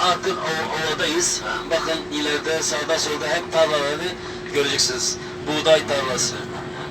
Artık o, ovadayız. Bakın ileride sağda solda hep tarlaları göreceksiniz. Buğday tarlası,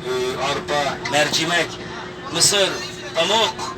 e, arpa, mercimek, mısır, pamuk,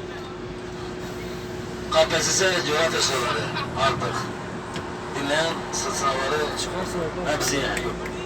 KPSS coğrafya soruları artık. Dinleyen sınavları hepsi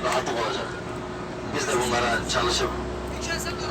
rahatlık olacak. Biz de bunlara çalışıp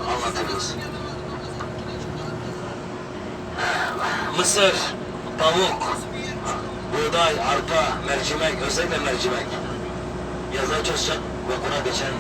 anlatırız. Mısır, pamuk, buğday, arpa, mercimek, özellikle mercimek. Yazar çözecek ve Kur'an geçen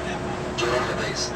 coğrafyadayız.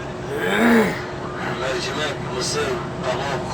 mercimek, mısır, pamuk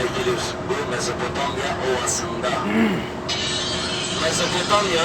ekilir. Bu Mezopotamya ovasında. Mezopotamya,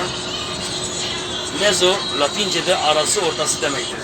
Mezo, Latince'de arası ortası demektir.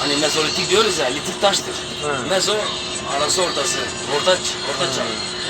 Hani mezolitik diyoruz ya, litik taştır. Mezo, arası ortası, orta, orta çağ.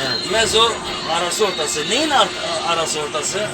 evet. Mezo, arası ortası. Neyin ar- arası ortası?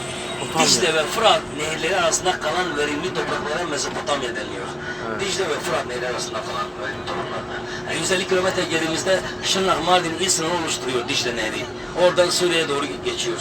Dicle ve Fırat nehirleri arasında kalan verimli topraklara Mezopotamya deniyor. Evet. Dicle ve Fırat nehirleri arasında kalan verimli topraklar. Yani 150 kilometre gerimizde Şırnak, Mardin il sınırı oluşturuyor Dicle Nehri. Oradan Suriye'ye doğru geçiyor.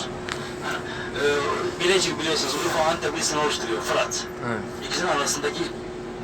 Ee, Bilecik biliyorsunuz Urfa Antep il oluşturuyor Fırat. Evet. İkisinin arasındaki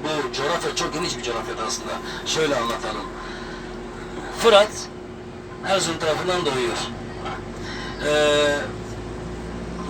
bu coğrafya çok geniş bir coğrafyadır aslında. Şöyle anlatalım. Fırat Erzurum tarafından doğuyor. Ee,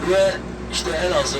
ve işte Elazığ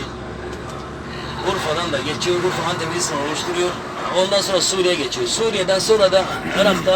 Urfa'dan da geçiyor. Urfa Antep'i oluşturuyor. Ondan sonra Suriye geçiyor. Suriye'den sonra da Irak'ta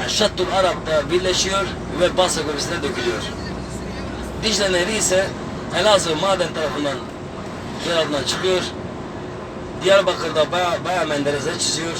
yani Şattul Arap'ta birleşiyor ve Basra Körfezi'ne dökülüyor. Dicle Nehri ise Elazığ maden tarafından yer altından çıkıyor. Diyarbakır'da Baya, Baya Menderes'e çiziyor.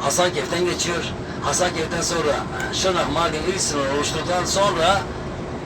Hasankeyf'ten geçiyor. Hasankeyf'ten sonra Şırnak, Mardin il sınırı oluşturduktan sonra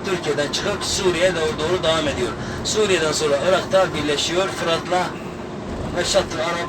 Türkiye'den çıkıp Suriye'ye doğru, devam ediyor. Suriye'den sonra Irak'ta birleşiyor Fırat'la ve Şatır Arap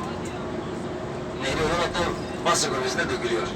nehri olarak da Basra Körfezi'ne dökülüyor.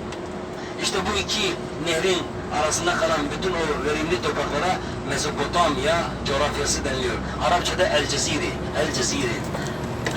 İşte bu iki nehrin arasında kalan bütün o verimli topraklara Mezopotamya coğrafyası deniliyor. Arapçada El Ceziri, El Ceziri.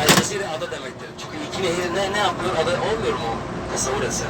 El Ceziri ada demektir. Çünkü iki nehir ne, ne yapıyor? Ada olmuyor mu? Tasavvur etsen.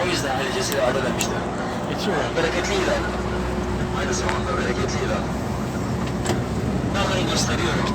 O yüzden El Ceziri ada demişler. Geçiyor mu? Bereketli ilan. Aynı zamanda bereketli ilan. Bakın gösteriyorum.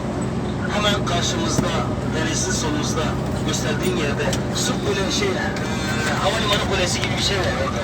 Hemen karşımızda, denizin solumuzda gösterdiğim yerde su böyle şey, e, havalimanı kulesi gibi bir şey var orada.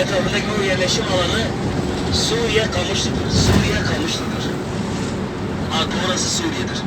Etrafındaki o yerleşim alanı Suriye Kamışlı'dır. Suriye Kamışlı'dır. Adı orası Suriye'dir.